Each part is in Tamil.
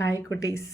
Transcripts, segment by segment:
ஹாய் குட்டீஸ்.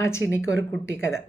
ஆச்சு இன்னைக்கு ஒரு குட்டி கதை.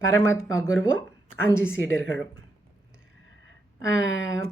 பரமாத்மா குருவும் அஞ்சு சீடர்களும்.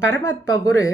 பரமாத்மா குரு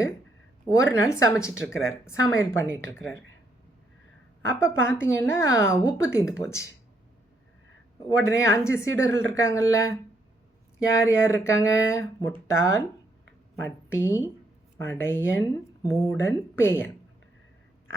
ஒரு நாள் சமைச்சிட்ருக்கிறார் சமையல் பண்ணிகிட்ருக்கிறார் அப்போ பார்த்தீங்கன்னா உப்பு தீர்ந்து போச்சு. உடனே அஞ்சு சீடர்கள் இருக்காங்கல்ல. யார் யார் இருக்காங்க? முட்டாள் மட்டி மடையன் மூடன் பேயன்.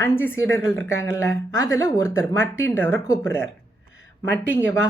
அஞ்சு சீடர்கள் இருக்காங்கல்ல அதில் ஒருத்தர் மட்டின்றவரை கூப்பிட்றார். மட்டிங்க வா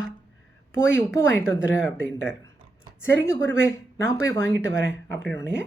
போய் உப்பு வாங்கிட்டு வந்துடு அப்படின்றார். சரிங்க குருவே நான் போய் வாங்கிட்டு வரேன் அப்படின்னோடனே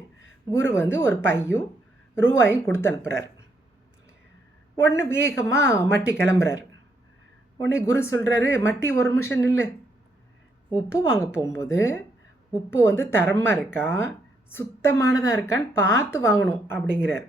குரு வந்து ஒரு பையும் ரூபாயும் கொடுத்து அனுப்புகிறார் உடனே வேகமாக மட்டி கிளம்புறார். உடனே குரு சொல்கிறாரு மட்டி ஒரு நிமிஷம் நில்லு. உப்பு வாங்க போகும்போது உப்பு வந்து தரமாக இருக்கா சுத்தமானதாக இருக்கான்னு பார்த்து வாங்கணும் அப்படிங்கிறார்.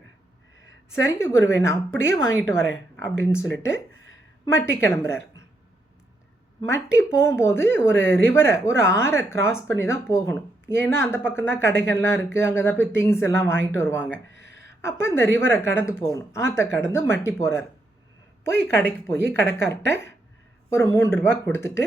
சரிங்க குருவே நான் அப்படியே வாங்கிட்டு வரேன் அப்படின்னு சொல்லிட்டு மட்டி கிளம்புறார். மட்டி போகும்போது ஒரு ரிவரை ஒரு ஆறை கிராஸ் பண்ணி தான் போகணும். ஏன்னா அந்த பக்கம் தான் கடைகள்லாம் இருக்குது அங்கே தான் போய் திங்ஸ் எல்லாம் வாங்கிட்டு வருவாங்க. அப்போ இந்த ரிவரை கடந்து போகணும். ஆற்றை கடந்து மட்டி போகிறார் போய் கடைக்கு போய் கடைக்கார்ட்ட ஒரு மூன்று ரூபா கொடுத்துட்டு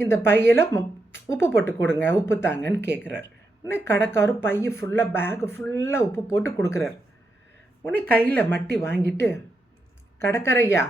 இந்த பையில் உப்பு போட்டு கொடுங்க உப்பு தாங்கன்னு கேட்குறாரு உடனே கடைக்காரும் பையை ஃபுல்லாக பேக்கு ஃபுல்லாக உப்பு போட்டு கொடுக்குறாரு. உடனே கையில் மட்டி வாங்கிட்டு கடற்கரையா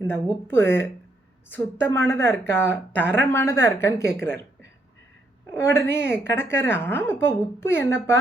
இந்த உப்பு சுத்தமானதாக இருக்கா? தரமானதாக இருக்கான்னு கேட்குறாரு உடனே கடற்கரை ஆமாப்பா உப்பு என்னப்பா?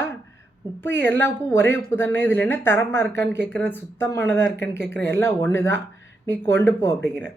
உப்பு எல்லா உப்பும் ஒரே உப்பு தானே? இதில் என்ன தரமாக இருக்கான்னு கேட்குற சுத்தமானதாக இருக்கான்னு கேட்குற எல்லாம் ஒன்று தான் நீ கொண்டு போ அப்படிங்கிற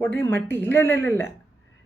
உடனே மட்டி இல்லை இல்லை இல்லை இல்லை.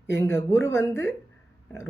எங்கள் குரு வந்து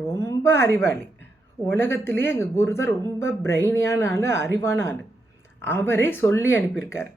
ரொம்ப அறிவாளி. உலகத்திலே எங்கள் குரு தான் ரொம்ப பிரெயினியான ஆள் அறிவான ஆள். அவரே சொல்லி அனுப்பியிருக்கார்.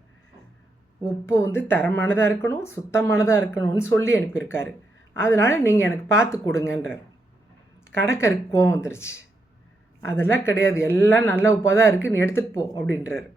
உப்பு வந்து தரமானதாக இருக்கணும் சுத்தமானதாக இருக்கணும்னு சொல்லி அனுப்பியிருக்காரு. அதனால் நீங்கள் எனக்கு பார்த்து கொடுங்கன்றார். கடைக்கருக்கு கோவம் வந்துருச்சு. அதெல்லாம் கிடையாது எல்லாம் நல்ல உப்பாக தான் இருக்குது நீ எடுத்துகிட்டு போ அப்படின்றாரு.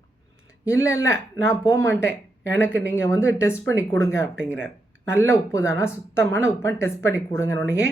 இல்லை இல்லை நான் போக மாட்டேன். எனக்கு நீங்கள் வந்து டெஸ்ட் பண்ணி கொடுங்க அப்படிங்கிறார். நல்ல உப்பு தானா சுத்தமான உப்பான்னு டெஸ்ட் பண்ணி கொடுங்கன்னொடனே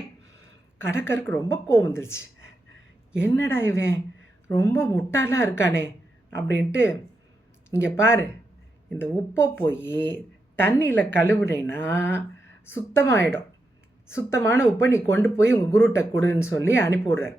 கடைக்கருக்கு ரொம்ப கோவம் வந்துருச்சு. என்னடா இவன்? ரொம்ப முட்டாளாக இருக்கானே. அப்படின்ட்டு இங்கே பாரு இந்த உப்பை போய் தண்ணியில் கழுவுனேன்னா சுத்தமாகிடும் சுத்தமான உப்பை நீ கொண்டு போய் உங்கள் குருட்ட கொடுன்னு சொல்லி அனுப்பிவிடுறார்.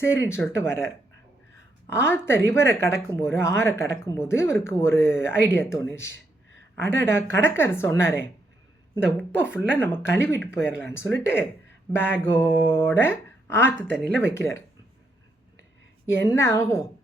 சரின்னு சொல்லிட்டு வர்றார். ஆற்ற ரிவரை கடக்கும்போது ஆறை கடக்கும்போது இவருக்கு ஒரு ஐடியா தோணுச்சு அடடா கடக்கார் சொன்னாரே இந்த உப்பை ஃபுல்லாக நம்ம கழுவிட்டு போயிடலான்னு சொல்லிட்டு பேக்கோட ஆற்று தண்ணியில் வைக்கிறார். என்ன ஆகும்?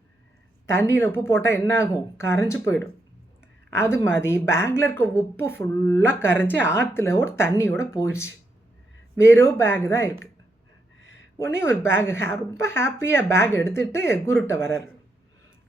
தண்ணியில் உப்பு போட்டால் என்ன ஆகும் கரைஞ்சு போயிடும். அது மாதிரி பேக்கில் இருக்க உப்பு ஃபுல்லாக கரைஞ்சி ஆற்றுல ஒரு தண்ணியோட போயிடுச்சு வெறும் பேக் தான் இருக்குது உடனே ஒரு பேக் ஹே ரொம்ப ஹாப்பியாக பேக் எடுத்துகிட்டு குருட்ட வர்றார்.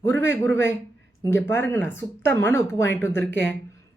குருவே குருவே இங்கே பாருங்க நான் சுத்தமான உப்பு வாங்கிட்டு வந்திருக்கேன்.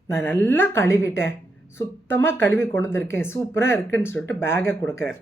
நான் நல்லா கழுவிட்டேன். சுத்தமாக கழுவி கொண்டு வந்திருக்கேன். சூப்பராக இருக்குன்னு சொல்லிட்டு பேக்கை கொடுக்குறார்.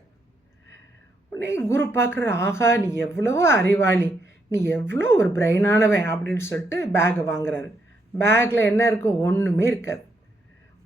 உடனே குரு பார்க்குற ஆஹா நீ எவ்வளவோ அறிவாளி. நீ எவ்வளோ ஒரு பிரெயினானவன் அப்படின்னு சொல்லிட்டு பேக்கை வாங்குறாரு. பேக்கில் என்ன இருக்கும் ஒன்றுமே இருக்காது.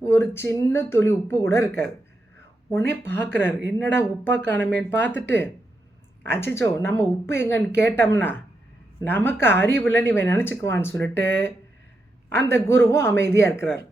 ஒரு சின்ன துளி உப்பு கூட இருக்காது. உடனே பார்க்குறாரு என்னடா உப்பா காணமேன்னு பார்த்துட்டு அச்சச்சோ நம்ம உப்பு எங்கன்னு கேட்டோம்னா நமக்கு அறிவில்லைன்னு இவன் நினச்சிக்குவான்னு சொல்லிட்டு அந்த குருவும் அமைதியாக இருக்கிறார்.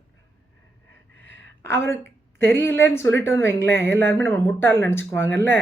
அவருக்கு தெரியலன்னு சொல்லிட்டோன்னு வைங்களேன் எல்லாருமே நம்ம முட்டாள் நினச்சிக்குவாங்கல்ல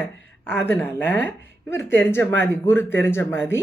அதனால் இவர் தெரிஞ்ச மாதிரி குரு தெரிஞ்ச மாதிரி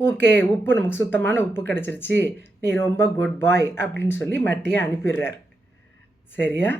ஓகே உப்பு நமக்கு சுத்தமான உப்பு கிடச்சிருச்சு. நீ ரொம்ப குட் பாய் அப்படின்னு சொல்லி மட்டியை அனுப்பிடுறார். சரியா?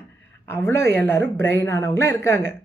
அவ்வளோ எல்லோரும் பிரெயின் ஆனவங்களாம் இருக்காங்க.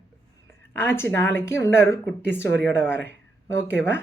ஆச்சு நாளைக்கு இன்னொரு குட்டி ஸ்டோரியோடு வரேன். ஓகேவா?